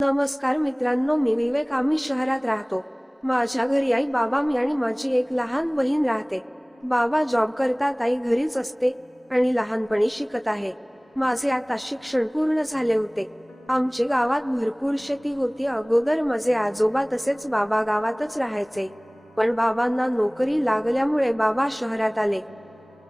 नमस्कार मित्रांनो मी विवेक. आम्ही शहरात राहतो. माझ्या घरी आई बाबा मी आणि माझी एक लहान बहीण राहते. बाबा जॉब करतात आई घरीच असते आणि लहानपणी शिकत आहे. माझे आता शिक्षण पूर्ण झाले होते. आमची गावात भरपूर शेती होती. अगोदर माझे आजोबा तसेच बाबा गावातच राहायचे. पण बाबांना नोकरी लागल्यामुळे बाबा शहरात आले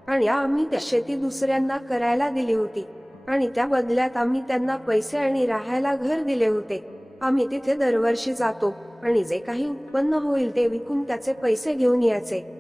आणि आम्ही त्या शेती दुसऱ्यांना करायला दिली होती. आणि त्या बदल्यात आम्ही त्यांना पैसे आणि राहायला घर दिले होते. आम्ही तिथे दरवर्षी जातो आणि जे काही उत्पन्न होईल ते विकून त्याचे पैसे घेऊन यायचे.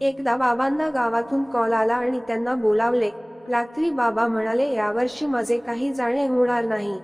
एकदा बाबांना गावातून कॉल आला आणि त्यांना बोलावले रात्री बाबा म्हणाले यावर्षी माझे काही जाणे होणार नाही.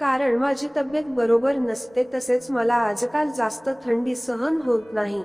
कारण माझी तब्येत बरोबर नसते तसेच मला आजकाल जास्त थंडी सहन होत नाही.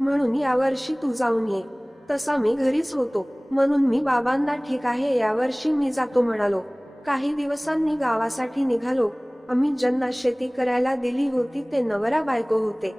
म्हणून यावर्षी तू जाऊन ये. तसा मी घरीच होतो. म्हणून मी बाबांना ठीक आहे यावर्षी मी जातो म्हणालो. काही दिवसांनी गावासाठी निघालो. आम्ही ज्यांना शेती करायला दिली होती ते नवरा बायको होते.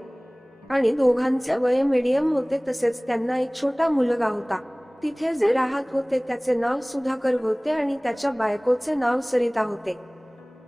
आणि दोघांचे वय मिडियम होते तसेच त्यांना एक छोटा मुलगा होता. तिथे जे राहत होते त्याचे नाव सुधाकर होते आणि त्याच्या बायकोचे नाव सरिता होते.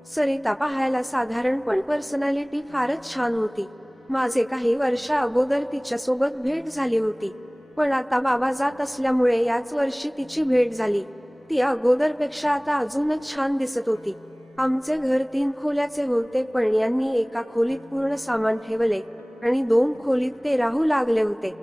सरिता पाहायला साधारणपण पर्सनॅलिटी फारच छान होती. माझे काही वर्षा अगोदर तिच्यासोबत भेट झाली होती. पण आता बाबा जात असल्यामुळे याच वर्षी तिची भेट झाली. ती अगोदरपेक्षा आता अजूनच छान दिसत होती. आमचे घर तीन खोल्याचे होते पण यांनी एका खोलीत पूर्ण सामान ठेवले आणि दोन खोलीत ते राहू लागले होते.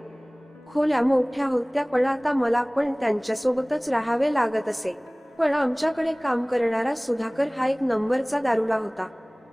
खोल्या मोठ्या होत्या पण आता मला पण त्यांच्यासोबतच राहावे लागत असे. पण आमच्याकडे काम करणारा सुधाकर हा एक नंबरचा दारुला होता.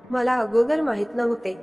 मला अगोदर माहीत नव्हते.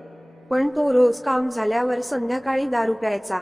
पण तो रोज काम झाल्यावर संध्याकाळी दारू प्यायचा.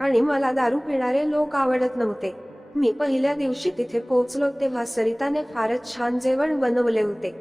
आणि मला दारू पिणारे लोक आवडत नव्हते. मी पहिल्या दिवशी तिथे पोहोचलो तेव्हा सरिताने फारच छान जेवण बनवले होते.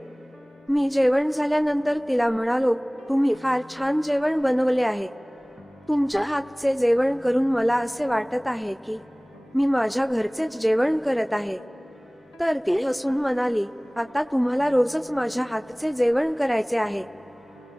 मी जेवण झाल्यानंतर तिला म्हणालो तुम्ही फार छान जेवण बनवले आहे. तुमच्या हातचे जेवण करून मला असे वाटत आहे की मी माझ्या घरचेच जेवण करत आहे. तर ती हसून म्हणाली आता तुम्हाला रोजच माझ्या हातचे जेवण करायचे आहे.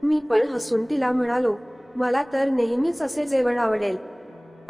मी पण हसून तिला म्हणालो मला तर नेहमीच असे जेवण आवडेल.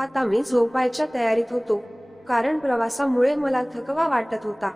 आता मी झोपायच्या तयारीत होतो कारण प्रवासामुळे मला थकवा वाटत होता.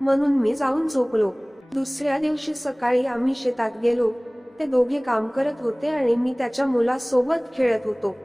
म्हणून मी जाऊन झोपलो. दुसऱ्या दिवशी सकाळी आम्ही शेतात गेलो. ते दोघे काम करत होते आणि मी त्याच्या मुलासोबत खेळत होतो.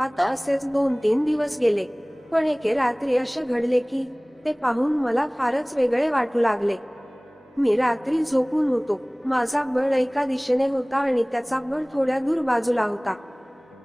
आता असेच दोन तीन दिवस गेले पण एके रात्री असे घडले की ते पाहून मला फारच वेगळे वाटू लागले. मी रात्री झोपून होतो. माझा बळ एका दिशेने होता आणि त्याचा बळ थोड्या दूर बाजूला होता.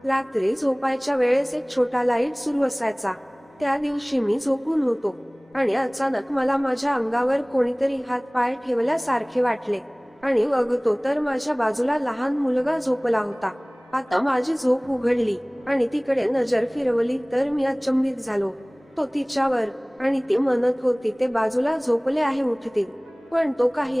रात्री झोपायच्या वेळेस एक छोटा लाइट सुरू असायचा. त्या दिवशी मी झोपून होतो आणि अचानक मला माझ्या अंगावर कोणीतरी हात पाय ठेवल्यासारखे वाटले आणि बघतो तर माझ्या बाजूला लहान मुलगा झोपला होता. आता माझी झोप उघडली आणि तिकडे नजर फिरवली तर मी अचंबित झालो. तो तिच्यावर आणि ती म्हणत होती ते बाजूला झोपले आहे उठतील पण तो काही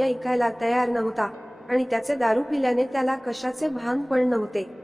ऐकायला तयार नव्हता आणि त्याचे दारू पिल्याने त्याला कशाचे भान पण नव्हते.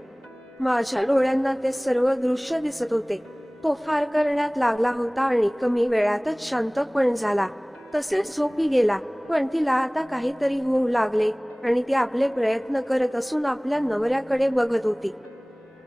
माझ्या डोळ्यांना ते सर्व दृश्य दिसत होते. तो फार करण्यात लागला होता आणि कमी वेळातच शांत पण झाला. तसेच झोपी गेला पण तिला आता काहीतरी होऊ लागले आणि ती आपले प्रयत्न करत असून आपल्या नवऱ्याकडे बघत होती.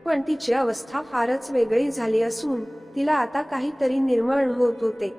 पण तिची अवस्था फारच वेगळी झाली असून तिला आता काहीतरी निर्माण होत होते.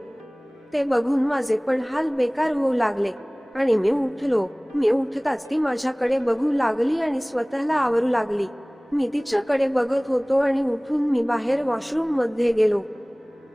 ते बघून माझे पण हाल बेकार होऊ लागले आणि मी उठलो. मी उठताच ती माझ्याकडे बघू लागली आणि स्वतःला आवरू लागली. मी तिच्याकडे बघत होतो आणि उठून मी बाहेर वॉशरूममध्ये गेलो.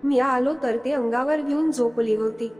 मी आलो तर ती अंगावर घेऊन झोपली होती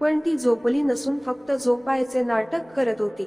पण ती झोपली नसून फक्त झोपायचे नाटक करत होती.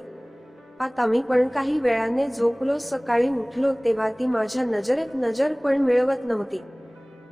आता मी पण काही वेळाने झोपलो सकाळी उठलो तेव्हा ती माझ्या नजरेत नजर पण मिळवत नव्हती.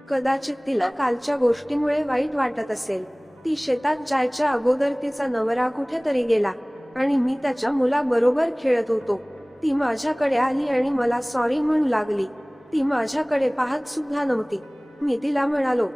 कदाचित तिला कालच्या गोष्टीमुळे वाईट वाटत असेल. ती शेतात जायच्या अगोदर तिचा नवरा कुठेतरी गेला आणि मी त्याच्या मुलाबरोबर खेळत होतो. ती माझ्याकडे आली आणि मला सॉरी म्हणू लागली. ती माझ्याकडे पाहत सुद्धा नव्हती. मी तिला म्हणालो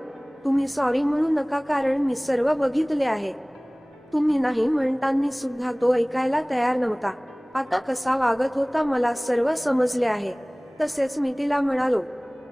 तुम्ही सॉरी म्हणू नका कारण मी सर्व बघितले आहे. तुम्ही नाही म्हणताना सुद्धा तो ऐकायला तयार नव्हता. आता कसा वागत होता मला सर्व समजले आहे. तसेच मी तिला म्हणालो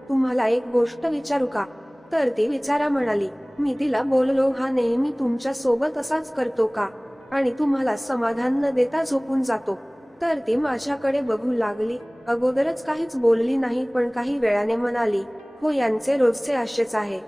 तुम्हाला एक गोष्ट विचारू का? तर ती विचारा म्हणाली मी तिला बोललो हा नेहमी तुमच्यासोबत असाच करतो का? आणि तुम्हाला समाधान न देता झोपून जातो. तर ती माझ्याकडे बघू लागली. अगोदरच काहीच बोलली नाही पण काही वेळाने म्हणाली हो यांचे रोजचे असेच आहे.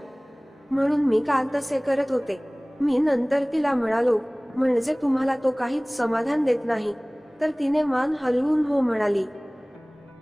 म्हणून मी काल तसे करत होते. मी नंतर तिला म्हणालो म्हणजे तुम्हाला तो काहीच समाधान देत नाही. तर तिने मान हलवून हो म्हणाली.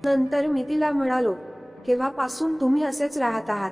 नंतर मी तिला म्हणालो केव्हापासून तुम्ही असेच राहत आहात?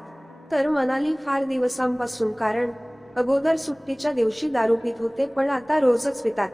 तर म्हणाली फार दिवसांपासून कारण अगोदर सुट्टीच्या दिवशी दारू पित होते पण आता रोजच पितात.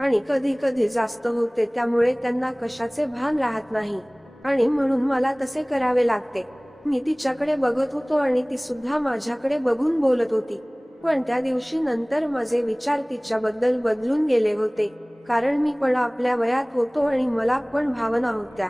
आणि कधी कधी जास्त होते त्यामुळे त्यांना कशाचे भान राहत नाही. आणि म्हणून मला तसे करावे लागते. मी तिच्याकडे बघत होतो आणि ती सुद्धा माझ्याकडे बघून बोलत होती. पण त्या दिवशी नंतर माझे विचार तिच्याबद्दल बदलून गेले होते. कारण मी पण आपल्या वयात होतो आणि मला पण भावना होत्या.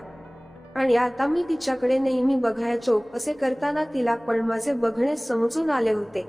आणि आता मी तिच्याकडे नेहमी बघायचो असे करताना तिला पण माझे बघणे समजून आले होते.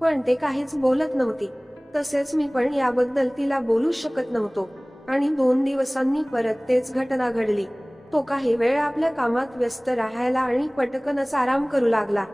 पण ते काहीच बोलत नव्हती. तसेच मी पण याबद्दल तिला बोलू शकत नव्हतो. आणि दोन दिवसांनी परत तेच घटना घडली. तो काही वेळ आपल्या कामात व्यस्त राहायला आणि पटकनच आराम करू लागला.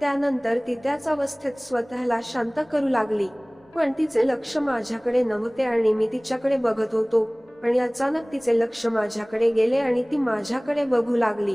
त्यानंतर ती त्याच अवस्थेत स्वतःला शांत करू लागली. पण तिचे लक्ष माझ्याकडे नव्हते आणि मी तिच्याकडे बघत होतो. आणि अचानक तिचे लक्ष माझ्याकडे गेले आणि ती माझ्याकडे बघू लागली.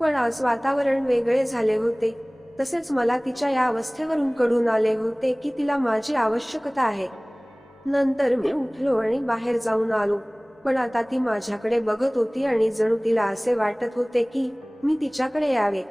पण आज वातावरण वेगळे झाले होते. तसेच मला तिच्या या अवस्थेवरून कळून आले होते की तिला माझी आवश्यकता आहे. नंतर मी उठलो आणि बाहेर जाऊन आलो. पण आता ती माझ्याकडे बघत होती आणि जणू तिला असे वाटत होते की मी तिच्याकडे यावे.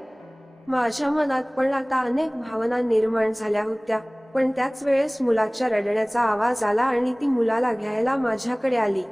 माझ्या मनात पण आता अनेक भावना निर्माण झाल्या होत्या. पण त्याच वेळेस मुलाच्या रडण्याचा आवाज आला आणि ती मुलाला घ्यायला माझ्याकडे आली.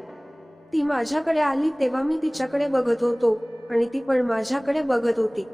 ती माझ्याकडे आली तेव्हा मी तिच्याकडे बघत होतो आणि ती पण माझ्याकडे बघत होती.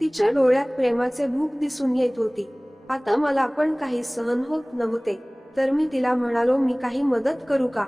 तिच्या डोळ्यात प्रेमाचे भूक दिसून येत होती. आता मला पण काही सहन होत नव्हते. तर मी तिला म्हणालो मी काही मदत करू का?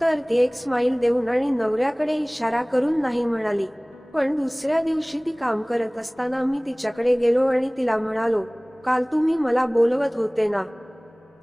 तर ती एक स्माईल देऊन आणि नवऱ्याकडे इशारा करून नाही म्हणाली. पण दुसऱ्या दिवशी ती काम करत असताना मी तिच्याकडे गेलो आणि तिला म्हणालो काल तुम्ही मला बोलवत होते ना?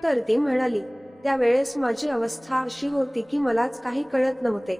तर ती म्हणाली त्यावेळेस माझी अवस्था अशी होती की मलाच काही कळत नव्हते.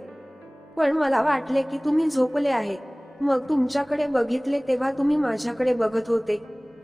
पण मला वाटले की तुम्ही झोपले आहे मग तुमच्याकडे बघितले तेव्हा तुम्ही माझ्याकडे बघत होते.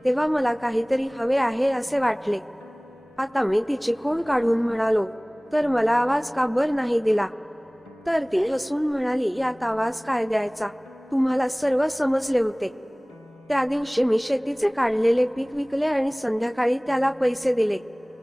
तेव्हा मला काहीतरी हवे आहे असे वाटले. आता मी तिची खोड काढून म्हणालो तर मला आवाज का बर नाही दिला? तर ती हसून म्हणाली यात आवाज काय द्यायचा? तुम्हाला सर्व समजले होते. त्या दिवशी मी शेतीचे काढलेले पीक विकले आणि संध्याकाळी त्याला पैसे दिले.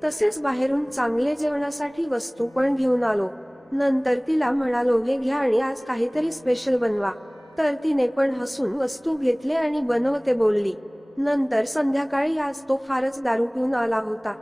तसेच बाहेरून चांगले जेवणासाठी वस्तू पण घेऊन आलो. नंतर तिला म्हणालो हे घ्या आणि आज काहीतरी स्पेशल बनवा. तर तिने पण हसून वस्तू घेतले आणि बनवते बोलली. नंतर संध्याकाळी आज तो फारच दारू पिऊन आला होता.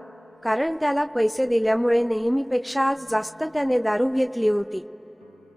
कारण त्याला पैसे दिल्यामुळे नेहमीपेक्षा आज जास्त त्याने दारू घेतली होती.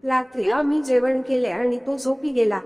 रात्री आम्ही जेवण केले आणि तो झोपी गेला.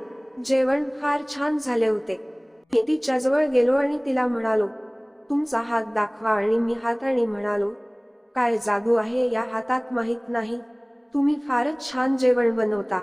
जेवण फार छान झाले होते. मी तिच्याजवळ गेलो आणि तिला म्हणालो तुमचा हात दाखवा आणि मी हात आणि म्हणालो काय जादू आहे या हातात माहीत नाही. तुम्ही फारच छान जेवण बनवता.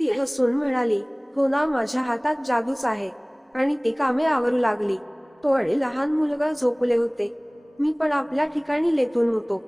ती हसून म्हणाली हो ना माझ्या हातात जादूच आहे. आणि ती कामे आवरू लागली. तो आणि लहान मुलगा झोपले होते. मी पण आपल्या ठिकाणी लेतून होतो.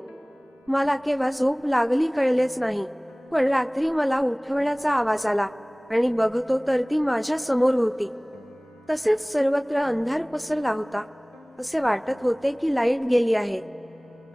मला केव्हा झोप लागली कळलेच नाही. पण रात्री मला उठवण्याचा आवाज आला आणि बघतो तर ती माझ्यासमोर होती. तसेच सर्वत्र अंधार पसरला होता. असे वाटत होते की लाइट गेली आहे.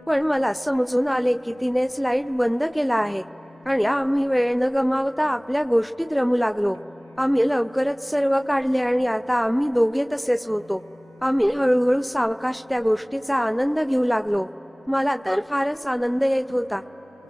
पण मला समजून आले की तिनेच लाइट बंद केला आहे. आणि आम्ही वेळ न गमावता आपल्या गोष्टीत रमू लागलो. आम्ही लवकरच सर्व काढले आणि आता आम्ही दोघे तसेच होतो. आम्ही हळूहळू सावकाश त्या गोष्टीचा आनंद घेऊ लागलो. मला तर फारच आनंद येत होता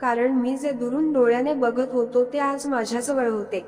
कारण मी जे दुरून डोळ्याने बघत होतो ते आज माझ्याजवळ होते.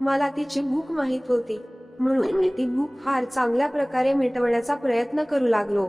मला तिची भूक माहीत होती म्हणून मी ती भूक फार चांगल्या प्रकारे मिटवण्याचा प्रयत्न करू लागलो.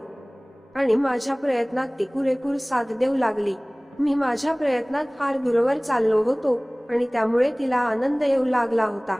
आणि माझ्या प्रयत्नात ती पुरेपूर साथ देऊ लागली. मी माझ्या प्रयत्नात फार दूरवर चाललो होतो आणि त्यामुळे तिला आनंद येऊ लागला होता.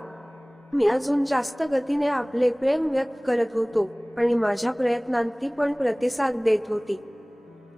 मी अजून जास्त गतीने आपले प्रेम व्यक्त करत होतो आणि माझ्या प्रयत्नांत ती पण प्रतिसाद देत होती.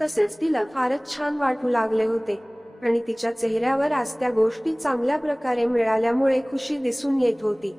तसेच तिला फारच छान वाटू लागले होते आणि तिच्या चेहऱ्यावर आज त्या गोष्टी चांगल्या प्रकारे मिळाल्यामुळे खुशी दिसून येत होती.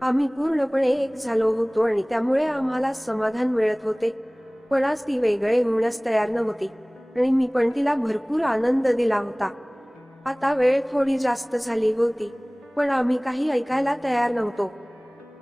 आम्ही पूर्णपणे एक झालो होतो आणि त्यामुळे आम्हाला समाधान मिळत होते. पण आज ती वेगळे होण्यास तयार नव्हती. आणि मी पण तिला भरपूर आनंद दिला होता. आता वेळ थोडी जास्त झाली होती पण आम्ही काही ऐकायला तयार नव्हतो.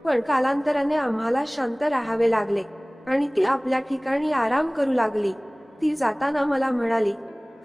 पण कालांतराने आम्हाला शांत राहावे लागले आणि ती आपल्या ठिकाणी आराम करू लागली. ती जाताना मला म्हणाली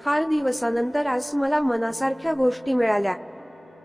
फार दिवसानंतर आज मला मनासारख्या गोष्टी मिळाल्या.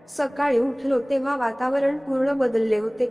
सकाळी उठलो तेव्हा वातावरण पूर्ण बदलले होते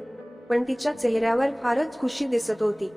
पण तिच्या चेहऱ्यावर फारच खुशी दिसत होती.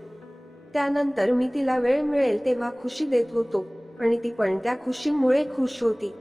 त्यानंतर मी तिला वेळ मिळेल तेव्हा खुशी देत होतो. आणि ती पण त्या खुशीमुळे खुश होती.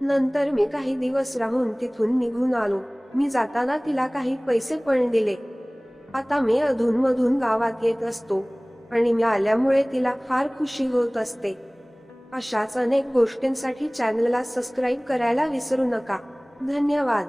नंतर मी काही दिवस राहून तिथून निघून आलो. मी जाताना तिला काही पैसे पण दिले. आता मी अधूनमधून गावात येत असतो आणि मी आल्यामुळे तिला फार खुशी होत असते. अशाच अनेक गोष्टींसाठी चॅनलला सबस्क्राईब करायला विसरू नका. धन्यवाद.